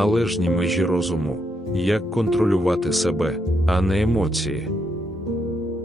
належні межі розуму, як контролювати себе, а не емоції.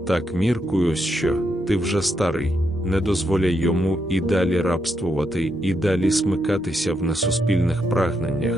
Так міркуюсь, що ти вже старий, не дозволяй йому і далі рабствувати, і далі смикатися в несуспільних прагненнях,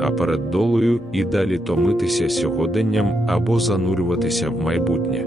а перед долею і далі томитися сьогоденням або занурюватися в майбутнє.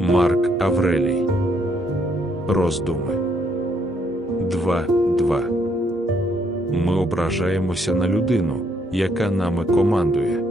Марк Аврелій Роздуми 2.2 Ми ображаємося на людину, яка нами командує.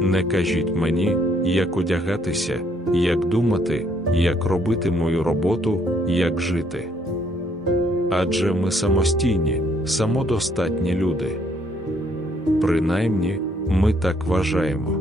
Не кажіть мені, як одягатися, як думати, як робити мою роботу, як жити. Адже ми самостійні, самодостатні люди. Принаймні, ми так вважаємо.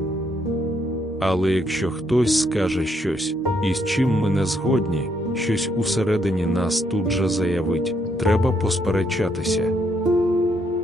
Але якщо хтось скаже щось, із чим ми не згодні, щось усередині нас тут же заявить, треба посперечатися.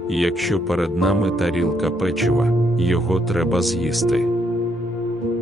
Якщо перед нами тарілка печива, його треба з'їсти.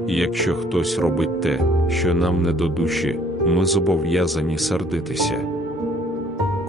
Якщо хтось робить те, що нам не до душі, ми зобов'язані сердитися.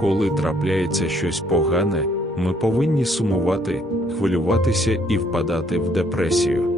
Коли трапляється щось погане, ми повинні сумувати, хвилюватися і впадати в депресію.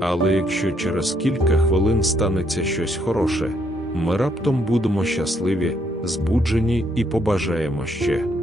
Але якщо через кілька хвилин станеться щось хороше, ми раптом будемо щасливі, збуджені і побажаємо ще.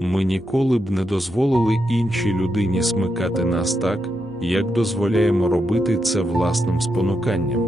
Ми ніколи б не дозволили іншій людині смикати нас так, як дозволяємо робити це власним спонуканням.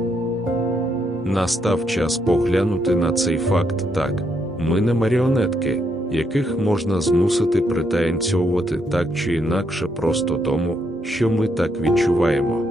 Настав час поглянути на цей факт так: ми не маріонетки, яких можна змусити притаєнцьовувати так чи інакше просто тому, що ми так відчуваємо.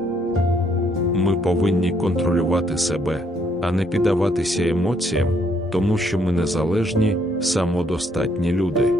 Ми повинні контролювати себе, а не піддаватися емоціям, тому що ми незалежні, самодостатні люди.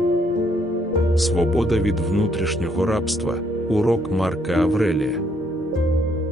Свобода від внутрішнього рабства урок Марка Аврелія.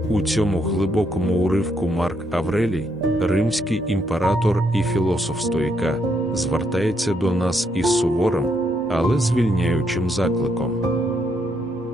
У цьому глибокому уривку Марк Аврелій, римський імператор і філософ стоїка, звертається до нас із суворим, але звільняючим закликом.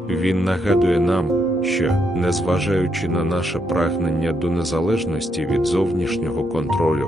Він нагадує нам, що, незважаючи на наше прагнення до незалежності від зовнішнього контролю,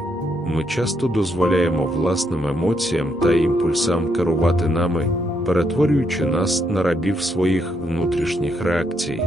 ми часто дозволяємо власним емоціям та імпульсам керувати нами, перетворюючи нас на рабів своїх внутрішніх реакцій.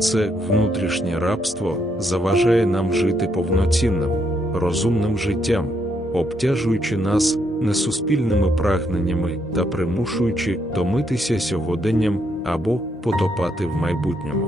Це внутрішнє рабство заважає нам жити повноцінним, розумним життям, обтяжуючи нас несуспільними прагненнями та примушуючи томитися сьогоденням або потопати в майбутньому.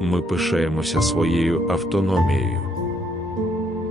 Ми пишаємося своєю автономією.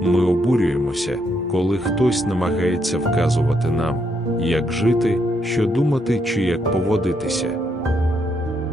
Ми обурюємося, коли хтось намагається вказувати нам, як жити, що думати чи як поводитися.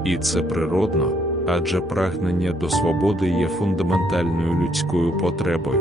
І це природно, адже прагнення до свободи є фундаментальною людською потребою.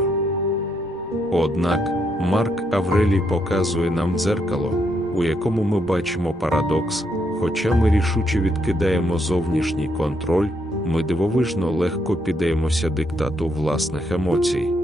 Однак Марк Аврелій показує нам дзеркало, у якому ми бачимо парадокс, хоча ми рішуче відкидаємо зовнішній контроль, ми дивовижно легко піддаємося диктату власних емоцій.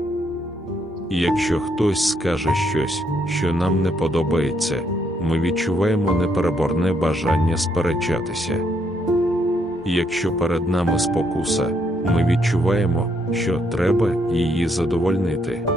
Якщо хтось скаже щось, що нам не подобається, ми відчуваємо непереборне бажання сперечатися. Якщо перед нами спокуса, ми відчуваємо, що треба її задовольнити.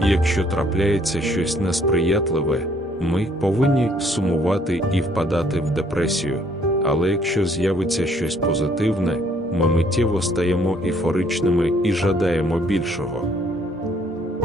Якщо трапляється щось несприятливе, ми повинні сумувати і впадати в депресію, але якщо з'явиться щось позитивне, ми миттєво стаємо ейфоричними і жадаємо більшого.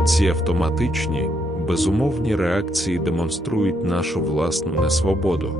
Ці автоматичні, безумовні реакції демонструють нашу власну несвободу.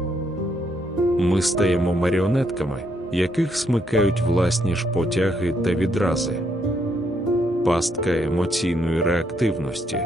Ми стаємо маріонетками, яких смикають власні ж потяги та відрази. Пастка емоційної реактивності.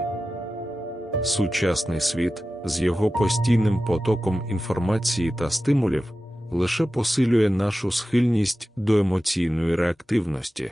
Сучасний світ з його постійним потоком інформації та стимулів лише посилює нашу схильність до емоційної реактивності.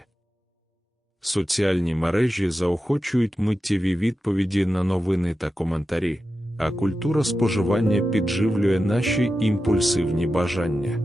Соціальні мережі заохочують миттєві відповіді на новини та коментарі, а культура споживання підживлює наші імпульсивні бажання.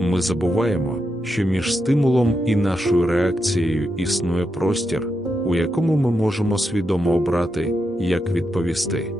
Ми забуваємо, що між стимулом і нашою реакцією існує простір, у якому ми можемо свідомо обрати, як відповісти.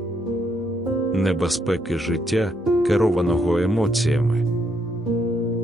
Небезпеки життя, керованого емоціями,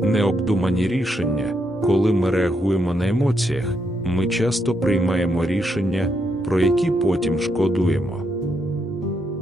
необдумані рішення, коли ми реагуємо на емоціях, ми часто приймаємо рішення, про які потім шкодуємо.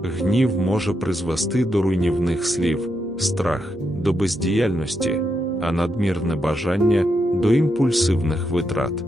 Гнів може призвести до руйнівних слів, страх до бездіяльності, а надмірне бажання до імпульсивних витрат.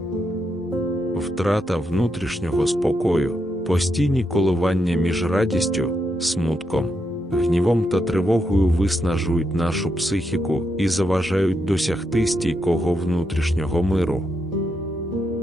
Втрата внутрішнього спокою, постійні коливання між радістю, смутком, гнівом та тривогою виснажують нашу психіку і заважають досягти стійкого внутрішнього миру.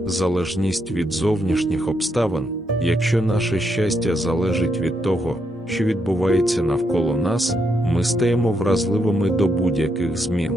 Залежність від зовнішніх обставин, якщо наше щастя залежить від того, що відбувається навколо нас, ми стаємо вразливими до будь-яких змін.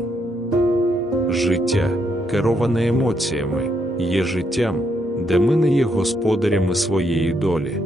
Життя, кероване емоціями, є життям, де ми не є господарями своєї долі.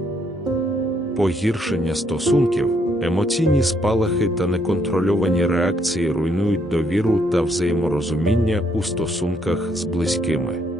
Погіршення стосунків, емоційні спалахи та неконтрольовані реакції руйнують довіру та взаєморозуміння у стосунках з близькими.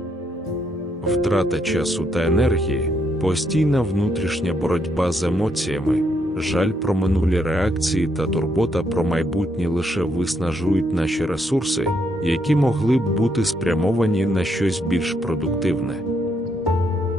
Втрата часу та енергії, постійна внутрішня боротьба з емоціями, жаль про минулі реакції та турбота про майбутнє лише виснажують наші ресурси, які могли б бути спрямовані на щось більш продуктивне.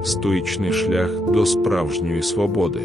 Стоїчний шлях до справжньої свободи.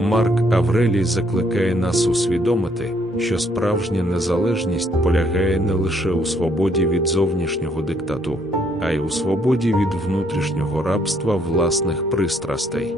Марк Аврелій закликає нас усвідомити, що справжня незалежність полягає не лише у свободі від зовнішнього диктату, а й у свободі від внутрішнього рабства власних пристрастей.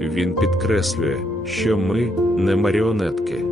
Він підкреслює, що ми не маріонетки.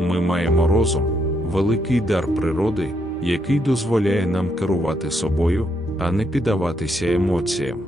Ми маємо розум, великий дар природи, який дозволяє нам керувати собою, а не піддаватися емоціям.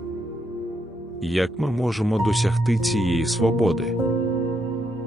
Як ми можемо досягти цієї свободи?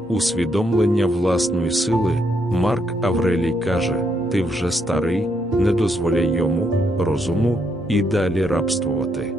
Усвідомлення власної сили Марк Аврелій каже: Ти вже старий, не дозволяй йому, розуму і далі рабствувати.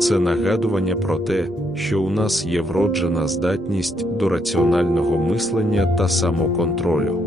Це нагадування про те, що у нас є вроджена здатність до раціонального мислення та самоконтролю.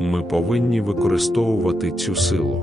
Ми повинні використовувати цю силу.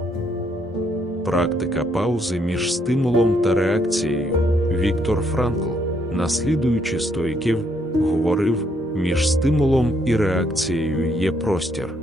Практика паузи між стимулом та реакцією. Віктор Франкл, наслідуючи стоїків, говорив: між стимулом і реакцією є простір.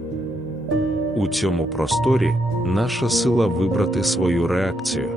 У цьому просторі наша сила вибрати свою реакцію.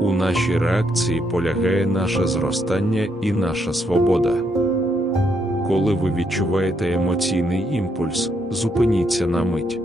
У нашій реакції полягає наше зростання і наша свобода. Коли ви відчуваєте емоційний імпульс, зупиніться на мить.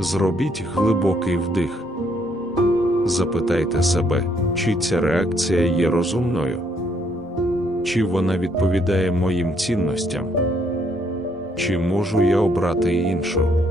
Зробіть глибокий вдих. Запитайте себе, чи ця реакція є розумною, чи вона відповідає моїм цінностям, чи можу я обрати іншу.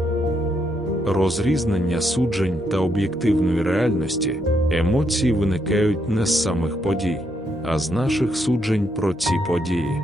Розрізнення суджень та об'єктивної реальності, емоції виникають не з самих подій, а з наших суджень про ці події.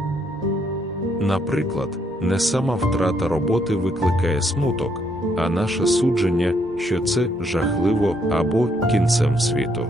Наприклад, не сама втрата роботи викликає смуток, а наше судження, що це жахливо або кінцем світу.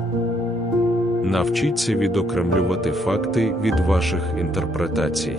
Навчіться відокремлювати факти від ваших інтерпретацій.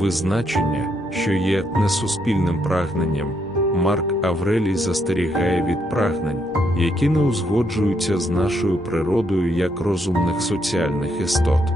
Визначення, що є несуспільним прагненням, Марк Аврелій застерігає від прагнень, які не узгоджуються з нашою природою як розумних соціальних істот.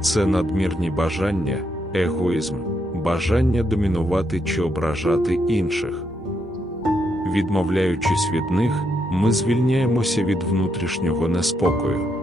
Це надмірні бажання, егоїзм, бажання домінувати чи ображати інших. Відмовляючись від них, ми звільняємося від внутрішнього неспокою.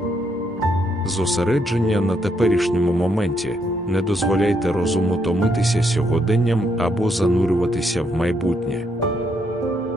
Зосередження на теперішньому моменті не дозволяйте розуму томитися сьогоденням або занурюватися в майбутнє.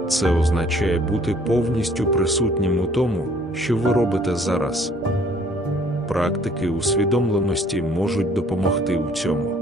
Це означає бути повністю присутнім у тому, що ви робите зараз. Практики усвідомленості можуть допомогти у цьому.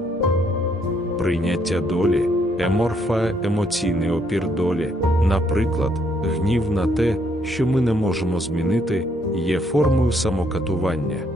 Прийняття долі, еморфа, емоційний опір долі, наприклад, гнів на те, що ми не можемо змінити, є формою самокатування.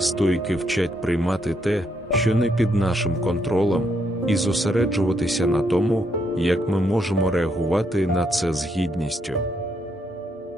Стойки вчать приймати те, що не під нашим контролем, і зосереджуватися на тому, як ми можемо реагувати на це з гідністю.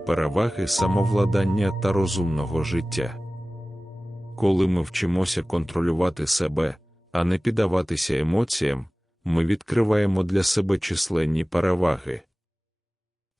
Переваги самовладання та розумного життя. Коли ми вчимося контролювати себе, а не піддаватися емоціям, ми відкриваємо для себе численні переваги.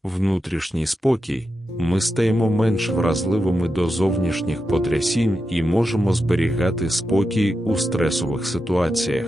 Внутрішній спокій, ми стаємо менш вразливими до зовнішніх потрясінь і можемо зберігати спокій у стресових ситуаціях.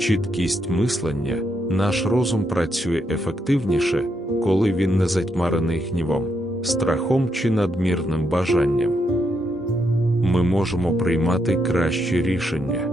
Чіткість мислення, наш розум працює ефективніше, коли він не затьмарений гнівом, страхом чи надмірним бажанням. Ми можемо приймати кращі рішення.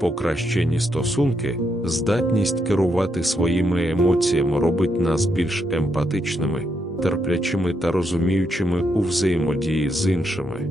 Покращені стосунки, здатність керувати своїми емоціями робить нас більш емпатичними, терплячими та розуміючими у взаємодії з іншими.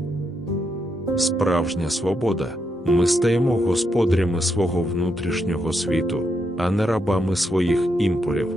Справжня свобода ми стаємо господарями свого внутрішнього світу, а не рабами своїх імпулів.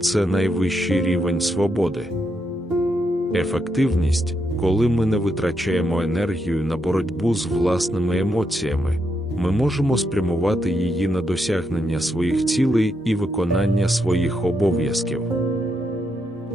Це найвищий рівень свободи. Ефективність, коли ми не витрачаємо енергію на боротьбу з власними емоціями, ми можемо спрямувати її на досягнення своїх цілей і виконання своїх обов'язків.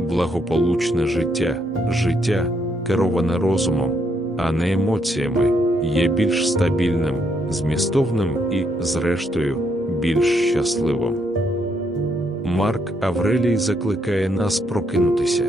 Благополучне життя, життя, кероване розумом, а не емоціями, є більш стабільним, змістовним і, зрештою, більш щасливим. Марк Аврелій закликає нас прокинутися.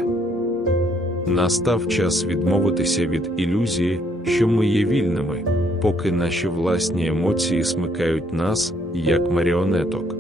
Настав час відмовитися від ілюзії, що ми є вільними, поки наші власні емоції смикають нас, як маріонеток.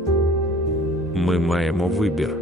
Ми маємо вибір.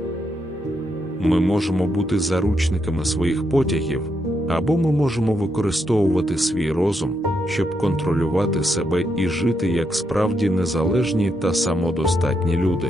Ми можемо бути заручниками своїх потягів, або ми можемо використовувати свій розум, щоб контролювати себе і жити як справді незалежні та самодостатні люди.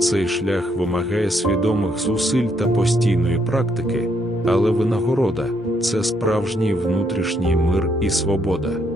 Цей шлях вимагає свідомих зусиль та постійної практики, але винагорода це справжній внутрішній мир і свобода.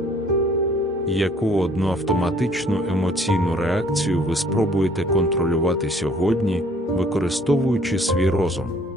Яку одну автоматичну емоційну реакцію ви спробуєте контролювати сьогодні, використовуючи свій розум?